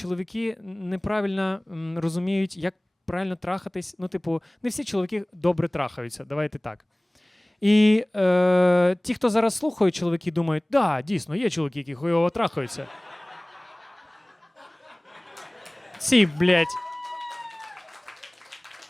чоловіки неправильно розуміють, як правильно трахатись. Ну, типу, не всі чоловіки добре трахаються. Давайте так. І е, ті, хто зараз слухають, чоловіки думають, да, дійсно, є чоловіки, які хуйово трахаються. Ці, блядь.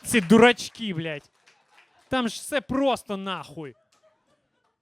Ці дурачки, блядь. Там ж все просто нахуй.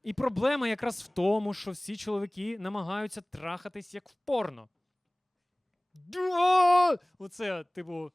І проблема якраз в тому, що всі чоловіки намагаються трахатись як в порно. Оце, типу.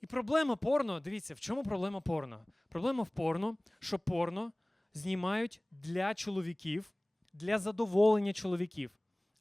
І проблема порно, дивіться, в чому проблема порно? Проблема в порно, що порно знімають для чоловіків, для задоволення чоловіків.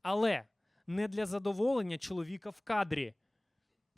Але не для задоволення чоловіка в кадрі.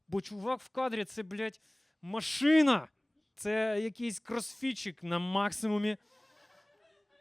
Бо чувак в кадрі це, блядь, машина. Це якийсь кросфітчик на максимумі.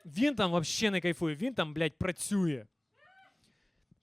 Він там взагалі не кайфує, він там, блядь, працює.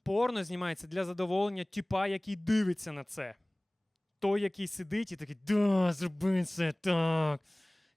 Порно знімається для задоволення типа, який дивиться на це. Той, який сидить і такий, да, зроби це так.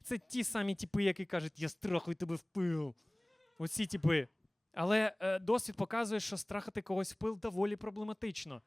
Це ті самі типи, які кажуть, я страхую тебе в пил. Оці типи. Але е, досвід показує, що страхати когось в пил доволі проблематично.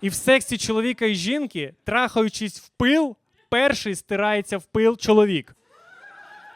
І в сексі чоловіка і жінки, трахаючись в пил, перший стирається в пил чоловік.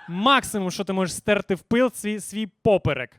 Максимум, що ти можеш стерти в пил, свій, свій поперек.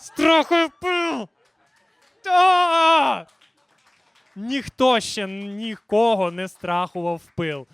Страхує в пил! Ніхто ще нікого не страхував пил.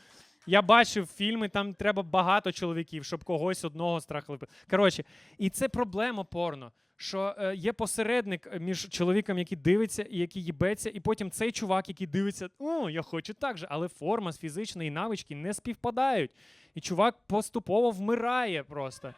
Я бачив фільми, там треба багато чоловіків, щоб когось одного страхали. Коротше, і це проблема порно. Що е, є посередник між чоловіком, який дивиться і який їбеться, і потім цей чувак, який дивиться, о, я хочу так же, але форма з фізичної навички не співпадають. І чувак поступово вмирає просто.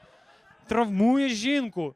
Травмує жінку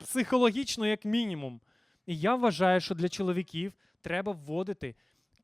психологічно, як мінімум. І я вважаю, що для чоловіків треба вводити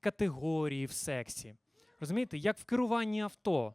категорії в сексі. Розумієте, як в керуванні авто.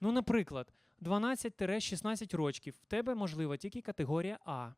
Ну, наприклад, 12-16 років в тебе можливо тільки категорія А.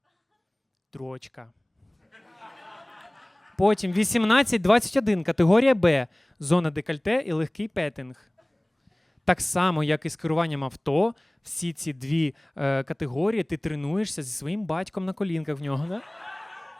Дрочка. Потім 18-21 категорія Б. Зона декольте і легкий петинг. Так само, як і з керуванням авто, всі ці дві е, категорії ти тренуєшся зі своїм батьком на колінках в нього. Да?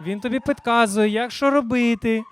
Він тобі підказує, як що робити.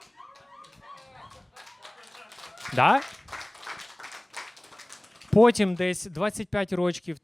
Да? Потім десь 25 років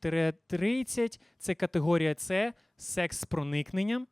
30 це категорія С, секс з проникненням.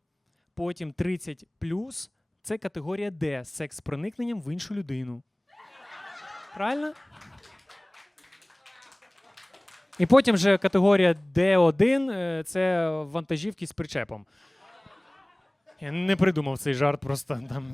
Потім 30 плюс це категорія Д, секс з проникненням в іншу людину. Правильно? І потім вже категорія D1 е, це вантажівки з причепом. Я не придумав цей жарт, просто там.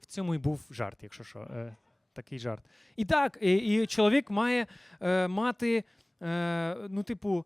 В цьому і був жарт, якщо що. Е, такий жарт. І так, і, і чоловік має е, мати, е, ну, типу,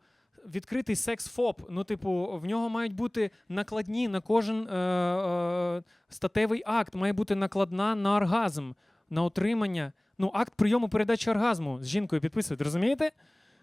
відкритий секс-фоб. Ну, типу, в нього мають бути накладні на кожен е, е, статевий акт, має бути накладна на оргазм, на отримання. Ну, акт прийому передачі оргазму з жінкою підписують, розумієте?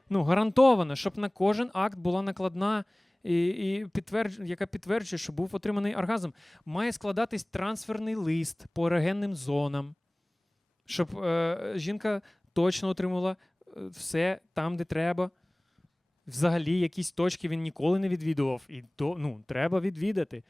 Ну, гарантовано, щоб на кожен акт була накладна, і, і підтвердж... яка підтверджує, що був отриманий оргазм. Має складатись трансферний лист по ерогенним зонам, щоб е, жінка точно отримала е, все там, де треба. Взагалі, якісь точки він ніколи не відвідував. І то, ну, треба відвідати.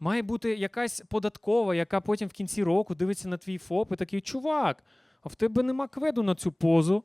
Має бути якась податкова, яка потім в кінці року дивиться на твій ФОП і такий, чувак, а в тебе нема кведу на цю позу.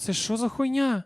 Це що за хуйня?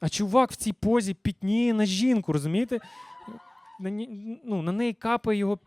А чувак в цій позі пітніє на жінку, розумієте? На, ну, на неї капає його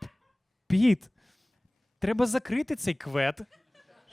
піт. Треба закрити цей квет.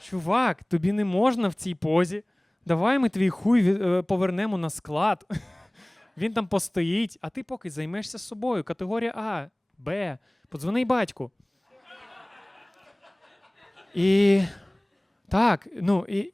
Чувак, тобі не можна в цій позі. Давай ми твій хуй е, повернемо на склад. Він там постоїть, а ти поки займешся собою. Категорія А, Б. Подзвони батьку. І так, ну і,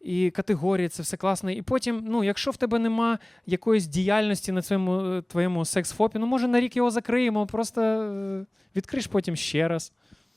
і категорії, це все класно. І потім, ну, якщо в тебе нема якоїсь діяльності на цьому е, твоєму секс-фопі, ну може на рік його закриємо, просто е, відкриш потім ще раз.